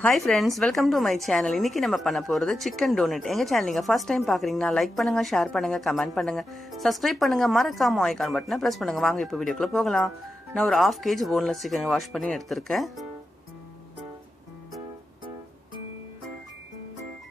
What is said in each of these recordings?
Hi friends welcome to my channel இன்னைக்கு நம்ம பண்ண போகிறது சிக்கன் டோனட் எங்கள் சேனல் நீங்கள் ஃபர்ஸ்ட் டைம் பார்க்குறீங்கன்னா லைக் பண்ணுங்கள் ஷேர் பண்ணுங்கள் கமெண்ட் பண்ணுங்கள் சப்ஸ்கிரைப் பண்ணுங்கள் மறக்காம ஐக்கான் பட்டனை ப்ரெஸ் பண்ணுங்கள் வாங்க இப்போ வீடியோக்குள்ளே போகலாம். நான் ஒரு half KG boneless chicken wash பண்ணி எடுத்திருக்கேன்.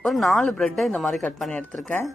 ஒரு நாலு பிரெட்டை இந்த மாதிரி கட் பண்ணி எடுத்திருக்கேன்.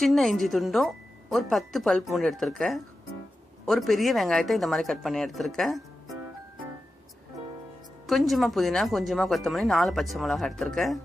சின்ன இஞ்சி துண்டும் ஒரு பத்து பல்ப் பூண்டு எடுத்திருக்கேன். ஒரு பெரிய வெங்காயத்தை இந்த மாதிரி கட் பண்ணி எடுத்திருக்கேன். கொஞ்சமா புதினா கொஞ்சமா கொத்தமல்லி நாலு பச்சை மிளகாய் எடுத்திருக்கேன்.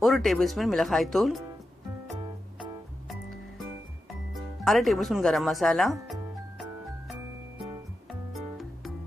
ஒரு டேபிள் ஸ்பூன் மிளகாய் தூள். அரை டேபிள் ஸ்பூன் கரம் மசாலா.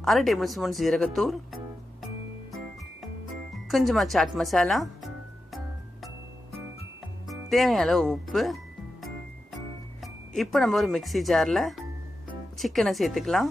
அரை டேபிள் ஸ்பூன் ஜீரகத்தூள். கொஞ்சமா சாட் மசாலா. தேவையான அளவு உப்பு. இப்போ நம்ம ஒரு மிக்சி ஜாரில் சிக்கனை சேர்த்துக்கலாம்.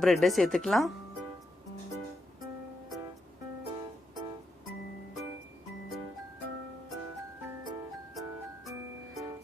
பிரெட்டை சேர்த்துக்கலாம்.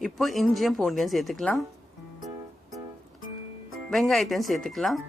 இப்போ இஞ்சியும் பூண்டியும் சேர்த்துக்கலாம். வெங்காயத்தையும் சேர்த்துக்கலாம்.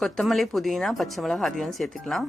கொத்தமல்லி புதினா பச்சை மிளகாய் அதையும் சேர்த்துக்கலாம்.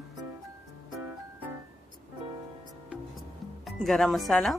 கரம் மசாலா.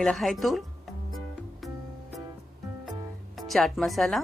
மிளகாய் தூள் சாட் மசாலா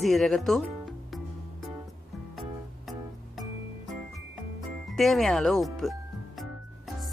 ஜீரகத்தூள் தேவையான அளவு உப்பு.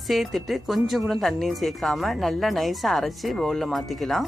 சேர்த்துட்டு கொஞ்சம் கூட தண்ணியும் சேர்க்காம நல்லா நைஸா அரைச்சி பவுல்ல மாத்திக்கலாம்.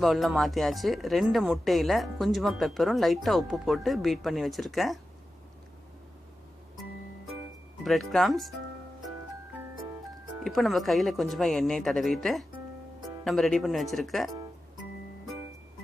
பவுல்ல மாத்தியாச்சு. ரெண்டு முட்டையில கொஞ்சமா பெப்பரும் லைட்டா உப்பு போட்டு பீட் பண்ணி வச்சிருக்கேன். பிரெட் கிராம்ஸ் இப்போ நம்ம கையில் கொஞ்சமாக எண்ணெய் தடவிட்டு நம்ம ரெடி பண்ணி வச்சுருக்க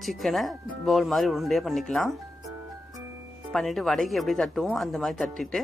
சிக்கனை பவுல் மாதிரி உருண்டையாக பண்ணிக்கலாம். பண்ணிவிட்டு வடைக்கு எப்படி தட்டுவோம் அந்த மாதிரி தட்டிட்டு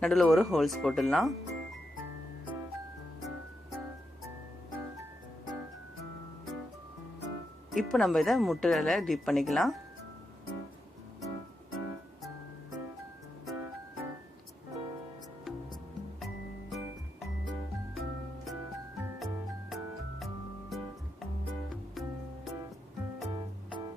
நடுவில் ஒரு ஹோல்ஸ் போட்டுடலாம். இப்போ நம்ம இதை முட்டையில் டிப் பண்ணிக்கலாம்.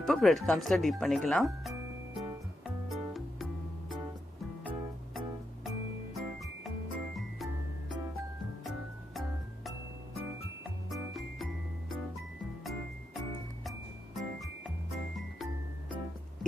இப்போ பிரெட் கிரம்ஸில் டீப் பண்ணிக்கலாம்.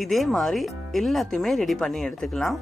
இதே மாதிரி எல்லாத்தையுமே ரெடி பண்ணி எடுத்துக்கலாம்.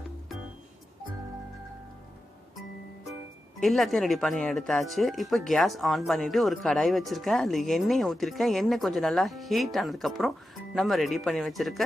எல்லாத்தையும் ரெடி பண்ணி எடுத்தாச்சு. இப்போ கேஸ் ஆன் பண்ணிட்டு ஒரு கடாய் வச்சிருக்கேன். அதில் எண்ணெய் ஊற்றிருக்கேன் எண்ணெய் கொஞ்சம் நல்லா ஹீட் ஆனதுக்கப்புறம் நம்ம ரெடி பண்ணி வச்சிருக்க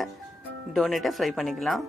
டோனேட்டை ஃப்ரை பண்ணிக்கலாம்.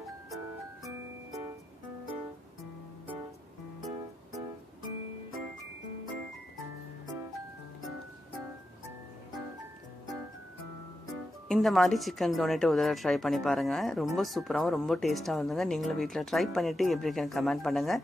இந்த மாதிரி சிக்கன் டோனேட்டை உதவ ட்ரை பண்ணி பாருங்கள் ரொம்ப சூப்பராகவும் ரொம்ப டேஸ்ட்டாக வந்துங்க. நீங்களும் வீட்டில் ட்ரை பண்ணிவிட்டு எப்படி கமெண்ட் பண்ணுங்கள்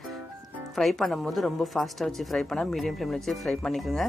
ஃப்ரை பண்ணும்போது ரொம்ப ஃபாஸ்ட்டாக வச்சு ஃப்ரை பண்ணால் மீடியம் ஃப்ளேமில் வச்சு ஃப்ரை பண்ணிக்கோங்க.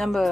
நம்ம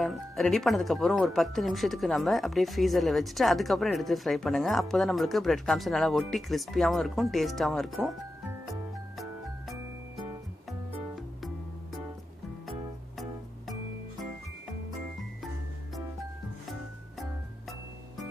ரெடி பண்ணதுக்கப்புறம் ஒரு பத்து நிமிஷத்துக்கு நம்ம அப்படியே ஃப்ரீசரில் வச்சுட்டு அதுக்கப்புறம் எடுத்து ஃப்ரை பண்ணுங்கள் அப்போ தான் நம்மளுக்கு பிரெட் காம்ஸ் நல்லா ஒட்டி கிறிஸ்பியாகவும் இருக்கும் டேஸ்ட்டாகவும் இருக்கும்.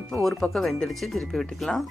இப்போ ஒரு பக்கம் வெந்துடுச்சு திருப்பி விட்டுக்கலாம்.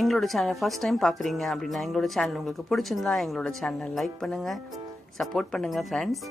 எங்களோட சேனல் ஃபர்ஸ்ட் டைம் பார்க்குறீங்க அப்படின்னா எங்களோட சேனல் உங்களுக்கு பிடிச்சிருந்தா எங்களோட சேனலை லைக் பண்ணுங்கள் சப்போர்ட் பண்ணுங்கள் ஃப்ரெண்ட்ஸ்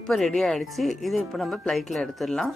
இப்போ ரெடி ஆகிடுச்சு இது இப்போ நம்ம ஃப்ளைட்டில் எடுத்துடலாம்.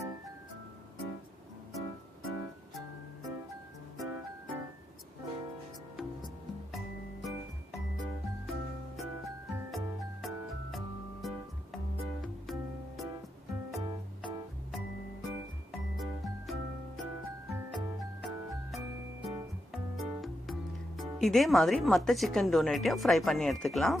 இதே மாதிரி மற்ற சிக்கன் டோனட்டையும் ஃப்ரை பண்ணி எடுத்துக்கலாம்.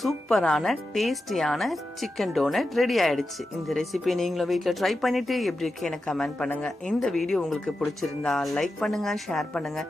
சூப்பரான டேஸ்டியான சிக்கன் டோனட் ரெடி ஆயிடுச்சு. இந்த ரெசிபி நீங்களும் வீட்டில் ட்ரை பண்ணிட்டு எப்படி இருக்கு எனக்கு கமெண்ட் பண்ணுங்க. இந்த வீடியோ உங்களுக்கு பிடிச்சிருந்தா லைக் பண்ணுங்க ஷேர் பண்ணுங்க.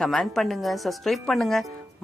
கமெண்ட் பண்ணுங்க சப்ஸ்கிரைப் பண்ணுங்க.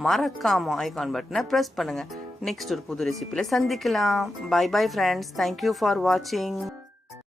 மறக்காம ஐகான் பட்டனை ப்ரெஸ் பண்ணுங்க. நெக்ஸ்ட் ஒரு புது ரெசிபியில் சந்திக்கலாம். Bye bye friends thank you for வாட்சிங்